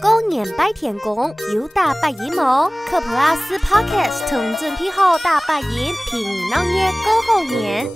过年拜天公，又打拜元冇？科普拉斯 Podcast 同准备好大拜元，平安夜过好年。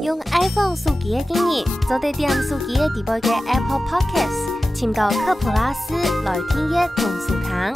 用 iPhone 手机的经验，就得点手机的底部的 Apple Podcast，请到科普拉斯来听夜同书堂。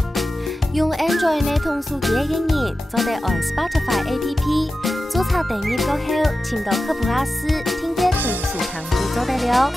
用 Android 的同手机的经验，就得按 Spotify APP 注册订阅过后，请到科普拉斯听夜同书堂就做得了。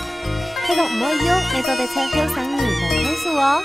系统唔可以用，你就得请后生年来听书哦。